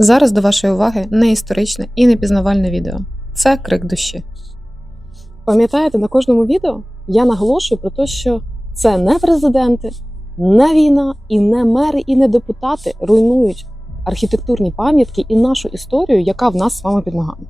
Зараз до вашої уваги не історичне і не пізнавальне відео. Це крик душі. Пам'ятаєте, на кожному відео я наголошую про те, що це не президенти, не війна, і не мери, і не депутати руйнують архітектурні пам'ятки і нашу історію, яка в нас з вами під ногами.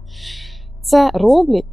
Це роблять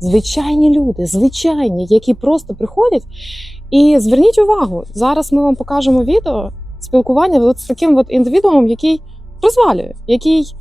звичайні люди, звичайні, які просто приходять. І зверніть увагу, зараз ми вам покажемо відео спілкування з таким от індивідуумом, який розвалює, який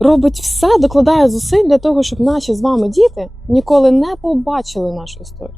робить все, докладає зусиль для того, щоб наші з вами діти ніколи не побачили нашу історію.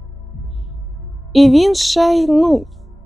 І він ще й ну,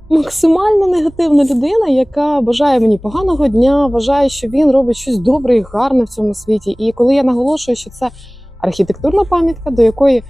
максимально негативна людина, яка бажає мені поганого дня, вважає, що він робить щось добре і гарне в цьому світі. І коли я наголошую, що це архітектурна пам'ятка, до якої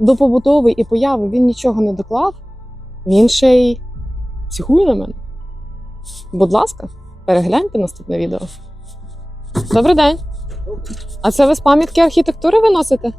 до побутової і появи він нічого не доклав, він ще й психує на мене. Будь ласка, перегляньте наступне відео. Добрий день. А це ви з пам'ятки архітектури виносите?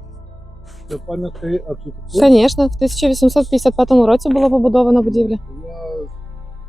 Це пам'ятки архітектури. Звісно, в 1855 році була побудована будівля. Я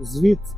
звідси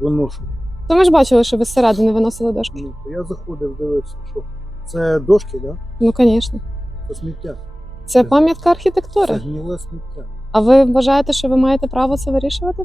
виношу. То ми ж бачили, що ви зсередини виносили дошки. Ну, то Я заходив, дивився, що це дошки, да? Ну, звісно. це сміття. Це пам'ятка архітектури. Це гніле сміття. А ви вважаєте, що ви маєте право це вирішувати?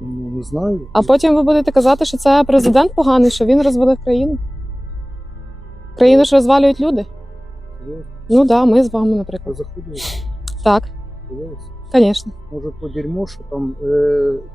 Ну, не знаю. А потім ви будете казати, що це президент поганий, що він розвалив країну. Країну ж розвалюють люди. Я, Ну так, да, ми з вами, наприклад. заходив, Так, дивився. звісно. Може, то дерьмо, що там е,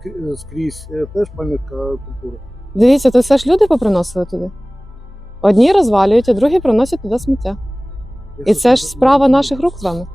к- е, скрізь е, теж пам'ятка культури. Дивіться, то все ж люди поприносили туди. Одні розвалюють, а другі приносять туди сміття. І це ж справа наших рук з вами.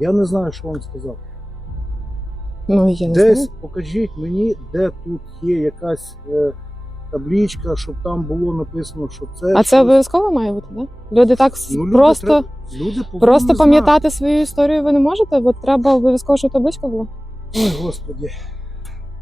Я не знаю, що вам сказати. Ну, я не Десь знаю. покажіть мені, де тут є якась е, таблічка, щоб там було написано, що це. А це обов'язково має бути, так? Да? Люди так с- Ну, люди просто, треба- люди повинні просто знати. пам'ятати свою історію ви не можете, бо треба обов'язково, щоб табличка була. Ой, господі.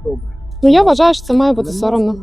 Добре. Ну я вважаю, що це має бути Нема соромно. з.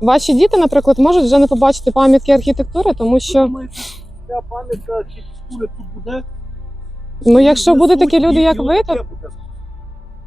Ваші діти, наприклад, можуть вже не побачити пам'ятки архітектури, тому що думаєте, ця пам'ятка архітектури тут буде? ну, якщо будуть такі люди, як ви, то.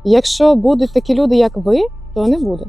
Якщо будуть такі люди, як ви, то не буде.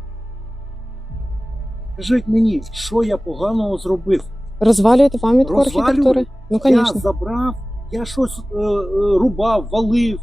Скажіть мені, що я поганого зробив? Розвалюєте пам'ятку Розвалюю? архітектури? Ну, Я звісно. забрав, я щось е, е, рубав, валив.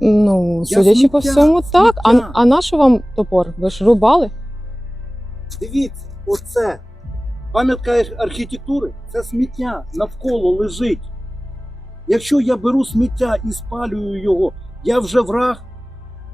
Ну, Я судячи по сміття, всьому, так. А, сміття. а на що вам топор? Ви ж рубали? Дивіться, оце пам'ятка ар- архітектури це сміття навколо лежить. Якщо я беру сміття і спалюю його, я вже враг.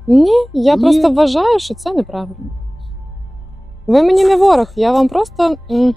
Ні, я Ні. просто вважаю, що це неправильно. Ви мені не ворог, я вам просто м,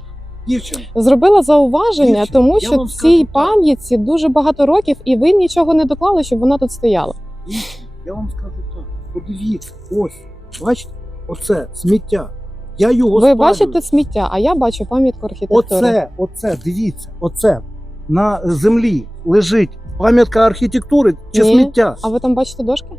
Дівчина, зробила зауваження, Дівчина, тому що вам цій скажу так. пам'ятці дуже багато років, і ви нічого не доклали, щоб вона тут стояла. дівчина, я вам скажу так. Подивіться, ось, бачите, оце сміття. Я його ви спалюю. бачите сміття, а я бачу пам'ятку архітектури. Оце, оце, дивіться, оце на землі лежить пам'ятка архітектури чи Ні. сміття. А ви там бачите дошки?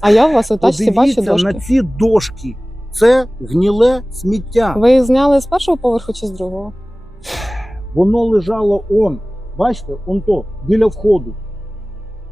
А я у вас у тачці бачу дошки. на ці дошки. Це гніле сміття. Ви їх зняли з першого поверху чи з другого? Воно лежало он. Бачите, он то, біля входу.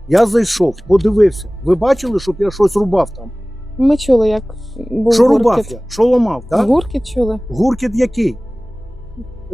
Я зайшов, подивився. Ви бачили, щоб я щось рубав там? Ми чули, як був що рубав я? Що ламав? Так? Гуркіт чули? Гуркіт який?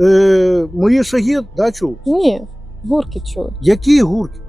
Е, мої шаги, да, чув? Ні, гуркіт чули. Який гуркіт?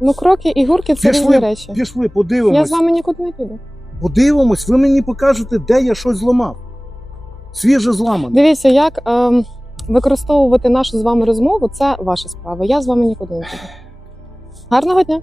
Ну, кроки і гуркіт це різні речі. пішли, Я з вами нікуди не піду. Подивимось, ви мені покажете, де я щось зламав. Свіже зламане. Дивіться, як ем, використовувати нашу з вами розмову це ваша справа. Я з вами нікуди не піду. Гарного дня.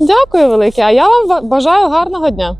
Дякую велике. А я вам бажаю гарного дня.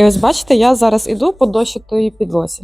І ось бачите, я зараз іду по дощатої підлозі.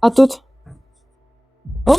А тут. Оп.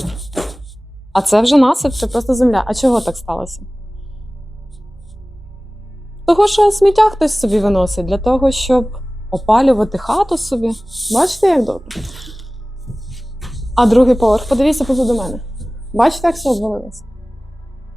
А це вже насип, це просто земля. А чого так сталося? Того, що сміття хтось собі виносить для того, щоб опалювати хату собі. Бачите, як добре? А другий поверх, подивіться позаду мене. Бачите, як все обвалилося?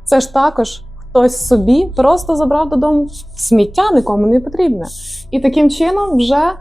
Це ж також хтось собі просто забрав додому сміття, нікому не потрібне. І таким чином вже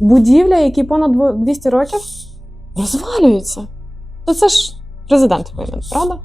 будівля, які понад 200 років, розвалюються. То це ж президент винен, правда?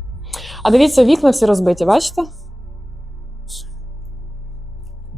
А дивіться, вікна всі розбиті, бачите?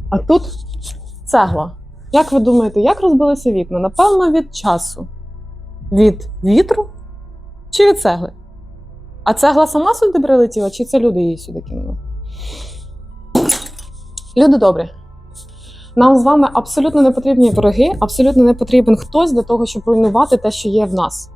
А тут цегла. Як ви думаєте, як розбилися вікна? Напевно, від часу. Від вітру чи від цегли? А цегла сама сюди прилетіла, чи це люди її сюди кинули? Люди добрі. Нам з вами абсолютно не потрібні вороги, абсолютно не потрібен хтось для того, щоб руйнувати те, що є в нас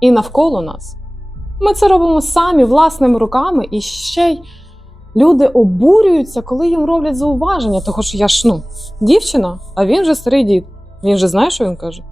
і навколо нас. Ми це робимо самі власними руками, і ще й люди обурюються, коли їм роблять зауваження, того що я ж ну, дівчина, а він же старий дід. Він же знає, що він каже.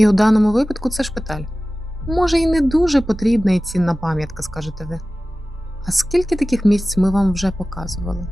І у даному випадку це шпиталь. Може, і не дуже потрібна і цінна пам'ятка, скажете ви. А скільки таких місць ми вам вже показували?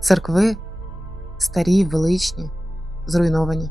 Церкви старі, величні, зруйновані.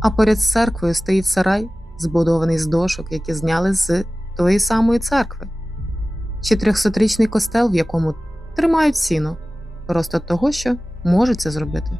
А поряд з церквою стоїть сарай, збудований з дошок, які зняли з тої самої церкви, чи трьохсотрічний костел, в якому тримають сіно, просто того, що можуть це зробити.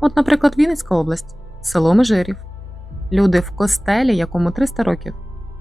От, наприклад, Вінницька область, село Межирів. Люди в костелі, якому 300 років,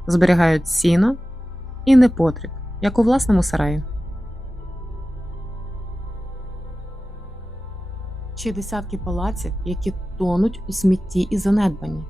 зберігають сіно і непотріб, як у власному сараї. Чи десятки палаців, які тонуть у смітті і занедбанні.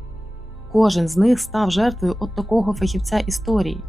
Кожен з них став жертвою от такого фахівця історії,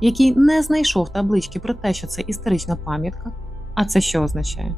який не знайшов таблички про те, що це історична пам'ятка. А це що означає?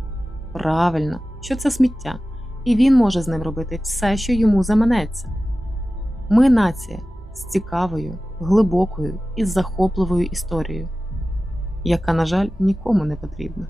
Правильно, що це сміття, і він може з ним робити все, що йому заманеться. Ми нація з цікавою, глибокою і захопливою історією, яка, на жаль, нікому не потрібна.